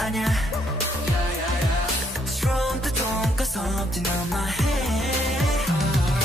아냐 Strong the got something on my head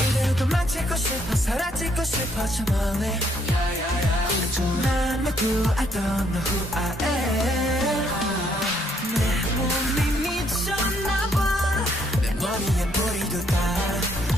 이래도 망치고 싶어 사라지고 싶어 저 멀리 난 모두 I don't who I am 내 몸이 미쳤나봐 내 머리에 뿌리도 다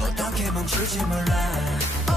어떻게 멈출지 몰라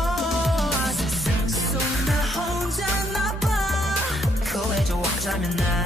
좋아하자면 난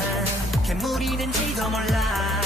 괴물이 된지도 몰라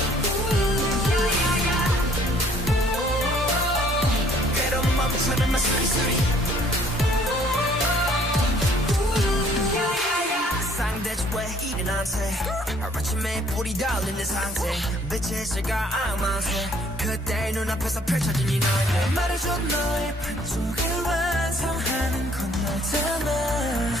하루아침에 불이 달리는 상태. 빛의 시가 악마세 그때 눈앞에서 펼쳐진 이 너의 말해줘 너의 반쪽을 완성하는 건 너잖아.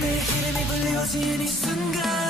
내 이름이 불려진 이 순간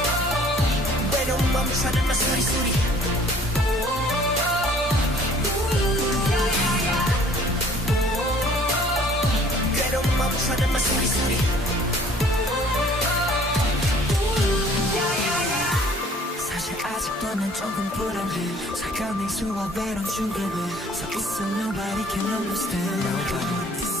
사실 아직도 난 조금 불안해. 차가운 냉수와 외로운 중간에 서 있어. Nobody can understand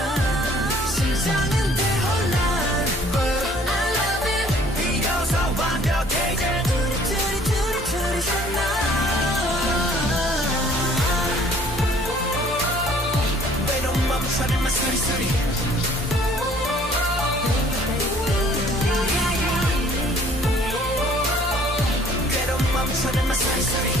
괴로